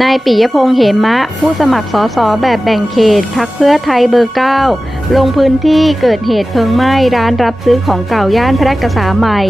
นายปิยพงษ์เหมะ ผู้สมัครสสแบบแบ่งเขตพักเพื่อไทยเบอร์ 9 ลงพื้นที่เกิดเหตุเพลิงไหม้ร้านรับซื้อของเก่าย่านแพร่กษาใหม่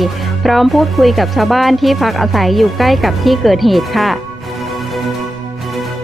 พร้อมพูดคุยกับชาวบ้านที่พักอาศัยอยู่ใกล้กับที่เกิดเหตุค่ะ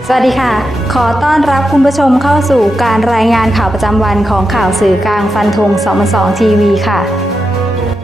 สวัสดีค่ะ ขอต้อนรับคุณผู้ชมเข้าสู่การรายงานข่าวประจำวันของข่าวสื่อกลางฟันธง2 2ทีวีค่ะ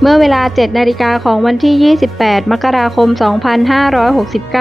เมื่อเวลา 7 นาฬิกาของวันที่ 28 มกราคม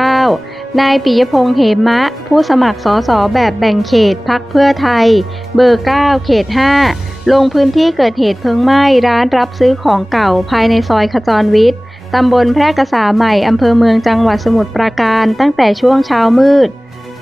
2569 นายปิยพงษ์เหมะ ผู้สมัครสสแบบแบ่งเขตพักเพื่อไทย เบอร์ 9 เขต 5 ลงพื้นที่เกิดเหตุเพลิงไหม้ร้านรับซื้อของเก่าภายในซอยขจรวิทย์ ตำบลแพร่กษาใหม่ อำเภอเมืองจังหวัดสมุทรปราการตั้งแต่ช่วงเช้ามืด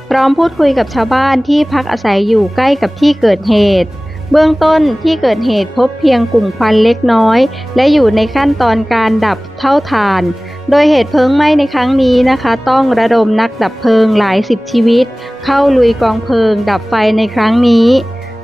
พร้อมพูดคุยกับชาวบ้านที่พักอาศัยอยู่ใกล้กับที่เกิดเหตุ เบื้องต้นที่เกิดเหตุพบเพียงกลุ่มควันเล็กน้อย และอยู่ในขั้นตอนการดับเท่าฐาน โดยเหตุเพลิงไหม้ในครั้งนี้นะคะ ต้องระดมนักดับเพลิงหลายสิบชีวิต เข้าลุยกองเพลิงดับไฟในครั้งนี้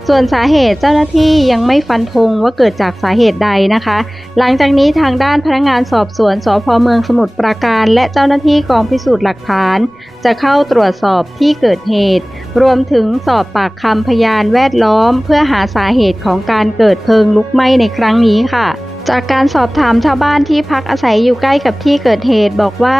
ส่วนสาเหตุเจ้าหน้าที่ยังไม่ฟันธงว่าเกิดจากสาเหตุใดนะคะ หลังจากนี้ทางด้านพนักงานสอบสวนสพเมืองสมุทรปราการ และเจ้าหน้าที่กองพิสูจน์หลักฐาน จะเข้าตรวจสอบที่เกิดเหตุ รวมถึงสอบปากคำพยานแวดล้อม เพื่อหาสาเหตุของการเกิดเพลิงลุกไหม้ในครั้งนี้ค่ะจากการสอบถามชาวบ้านที่พักอาศัยอยู่ใกล้กับที่เกิดเหตุบอกว่า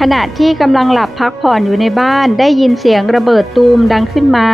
ขณะที่กำลังหลับพักผ่อนอยู่ในบ้านได้ยินเสียงระเบิดตูมดังขึ้นมา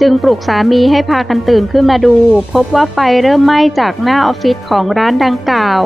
จึงปลุกสามีให้พากันตื่นขึ้นมาดู พบว่าไฟเริ่มไหม้จากหน้าออฟฟิศของร้านดังกล่าว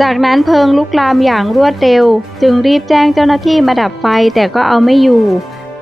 จากนั้นเพลิงลุกลามอย่างรวดเร็ว จึงรีบแจ้งเจ้าหน้าที่มาดับไฟแต่ก็เอาไม่อยู่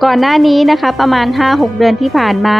ก่อนหน้านี้นะคะประมาณ 5-6 เดือนที่ผ่านมา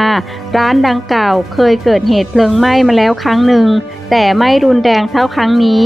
ร้านดังกล่าวเคยเกิดเหตุเพลิงไหม้มาแล้วครั้งหนึ่ง แต่ไม่รุนแรงเท่าครั้งนี้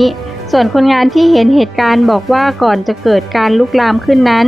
ส่วนคนงานที่เห็นเหตุการณ์บอกว่าก่อนจะเกิดการลุกลามขึ้นนั้น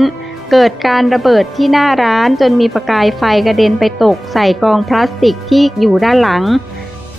เกิดการระเบิดที่หน้าร้านจนมีประกายไฟกระเด็นไปตกใส่กองพลาสติกที่อยู่ด้านหลัง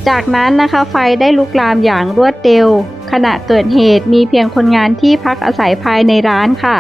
จากนั้นนะคะไฟได้ลุกลามอย่างรวดเร็ว ขณะเกิดเหตุมีเพียงคนงานที่พักอาศัยภายในร้านค่ะ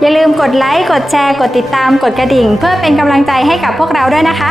อย่าลืมกดไลค์ กดแชร์ กดติดตาม กดกระดิ่ง เพื่อเป็นกำลังใจให้กับพวกเราด้วยนะคะ